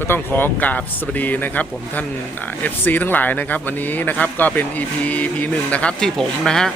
ก็ต้องขอกราบสวัสดีนะครับ ผมท่านเอฟซีทั้งหลายนะครับ วันนี้นะครับก็เป็น EP EP หนึ่งนะครับที่ผมนะฮะ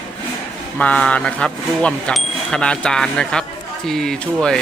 มานะครับร่วมกับคณาจารย์นะครับ ที่ช่วย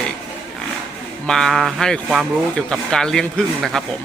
มาให้ความรู้เกี่ยวกับการเลี้ยงผึ้งนะครับผม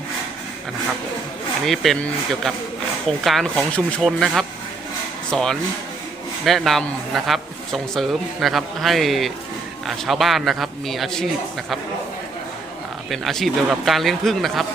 นะครับผมอันนี้เป็นเกี่ยวกับโครงการของชุมชนนะครับ สอนแนะนำนะครับส่งเสริมนะครับให้ชาวบ้านนะครับมีอาชีพนะครับ เป็นอาชีพเกี่ยวกับการเลี้ยงผึ้งนะครับ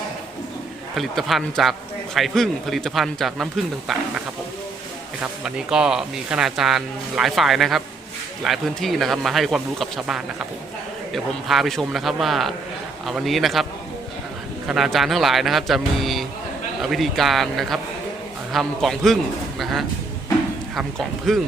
ผลิตภัณฑ์จากไข่ผึ้งผลิตภัณฑ์จากน้ำผึ้งต่างๆนะครับผมนะครับวันนี้ก็มีคณาจารย์หลายฝ่ายนะครับ หลายพื้นที่นะครับมาให้ความรู้กับชาวบ้านนะครับผมเดี๋ยวผมพาไปชมนะครับว่าวันนี้นะครับคณาจารย์ทั้งหลายนะครับ จะมีวิธีการนะครับอ่าทำกล่องผึ้งนะฮะทำกล่องพึ่ง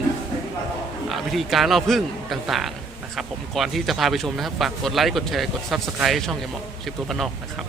วิธีการเล่อพึ่งต่างๆ นะครับผมก่อนที่จะพาไปชมนะครับ ฝากกดไลค์กดแชร์กด Subscribe ช่องเอมอกชิปตัวบ้านนอกนะครับ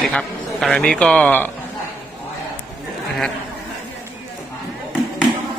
นี่ครับตอนนี้ก็นะฮะ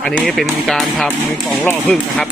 อันนี้เป็นการทำกล่องล่อพึ่งนะครับ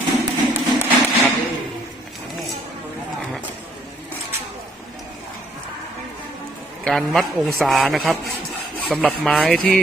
ครับการวัดองศานะครับสำหรับไม้ที่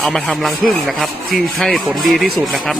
เอามาทำรังผึ้งนะครับ ที่ให้ผลดีที่สุดนะครับ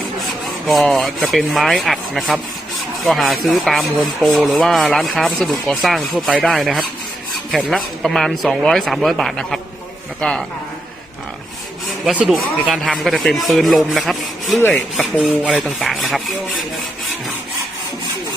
ก็จะเป็นไม้อัดนะครับ ก็หาซื้อตามโฮมโปรหรือว่าร้านค้าวัสดุก่อสร้างทั่วไปได้นะครับ แผ่นละประมาณ 200-300 บาทนะครับ แล้วก็วัสดุในการทำก็จะเป็นปืนลมนะครับเลื่อยตะปูอะไรต่างๆนะครับ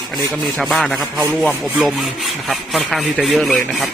อันนี้ก็มีชาวบ้านนะครับ เข้าร่วมอบรมนะครับ ค่อนข้างที่จะเยอะเลยนะครับ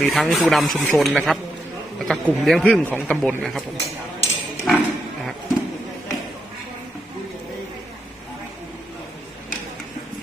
มีทั้งผู้นำชุมชนนะครับ แล้วก็กลุ่มเลี้ยงผึ้งของตำบลนะครับผม นะฮะ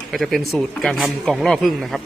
ก็จะเป็นสูตรการทำกล่องล่อผึ้งนะครับ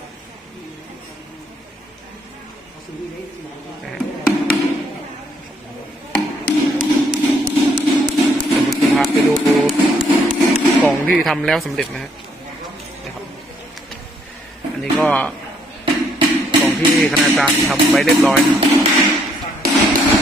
เดี๋ยวผมจะพาไปดูกล่องที่ทำแล้วสำเร็จนะฮะนะครับ อันนี้ก็กล่องที่คณาจารย์ทำไว้เรียบร้อยนะ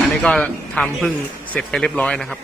นนี้ก็ทำเพิ่งเสร็จไปเรียบร้อยนะครับ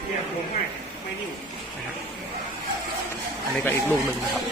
อันนี้ก็อีกลูกหนึ่งนะครับ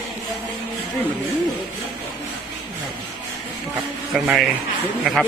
นะครับข้างในนะครับ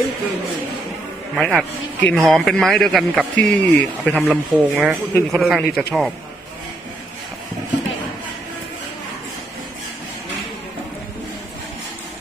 ไม้อัดกลิ่นหอมเป็นไม้เดียวกันกับที่เอาไปทำลำโพงนะฮะซึ่งค่อนข้างที่จะชอบ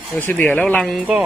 โดยเฉลี่ยแล้วลังก็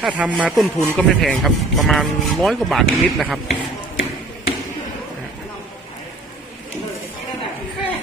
ถ้าทำมาต้นทุนก็ไม่แพงครับ ประมาณร้อยกว่าบาทนิดนะครับ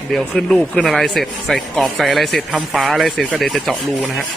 เดี๋ยวขึ้นรูปขึ้นอะไรเสร็จใส่กรอบใส่อะไรเสร็จทำฝาอะไรเสร็จก็เดี๋ยวจะเจาะรูนะฮะ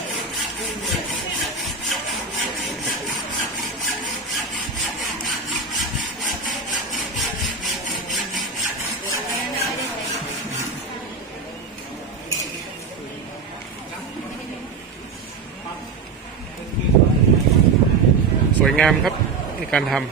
สวยงามครับในการทำ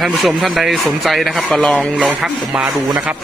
ท่านผู้ชมท่านใดสนใจนะครับก็ลองลองทักผมมาดูนะครับ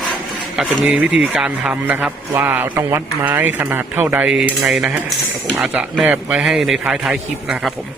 ก็จะมีวิธีการทำนะครับ ว่าต้องวัดไม้ขนาดเท่าใดยังไงนะฮะผมอาจจะแนบไว้ให้ในท้ายท้ายคลิปนะครับผม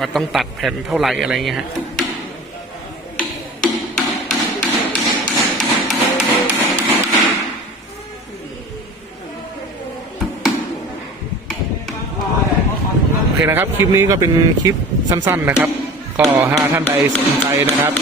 ว่าต้องตัดแผ่นเท่าไหร่อะไรเงี้ยฮะโอเคนะครับ คลิปนี้ก็เป็นคลิปสั้น ๆนะครับ ก็ถ้าท่านใดสนใจนะครับ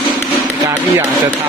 การที่อยากจะท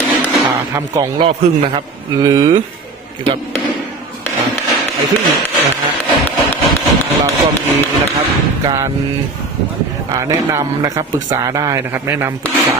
ำทำกล่องล่อพึ่งนะครับ หรือเกี่ยวกับอ่าไอพึ่งนะฮะเราก็มี นะครับ การแนะนำนะครับปรึกษาได้นะครับแนะนำปรึกษา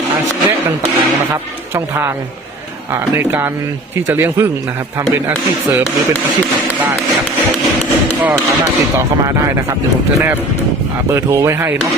แนะต่างๆนะครับ ช่องทางในการที่จะเลี้ยงพึ่งนะครับทำเป็นอาชีพเสริมหรือเป็นอาชีพหลักได้นะครับก็สามารถติดต่อเข้ามาได้นะครับเดี๋ยวผมจะแนบเบอร์โทรไว้ให้เนาะ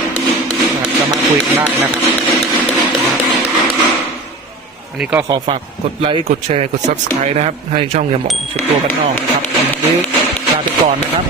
จะมาคุยกันได้นะครับ อันนี้ก็ขอฝากกดไลค์กดแชร์กด Subscribe นะครับ ให้ช่องยาหมองชุดตัวบ้านนอกนะครับวันนี้ลาไปก่อนนะครับ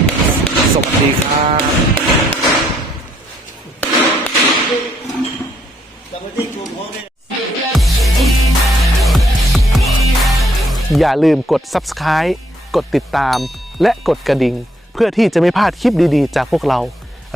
สวัสดีครับ อย่าลืมกด Subscribe กดติดตาม และกดกระดิ่ง เพื่อที่จะไม่พลาดคลิปดีๆ จากพวกเรา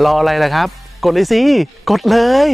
รออะไรล่ะครับ กดเลยสิ กดเลย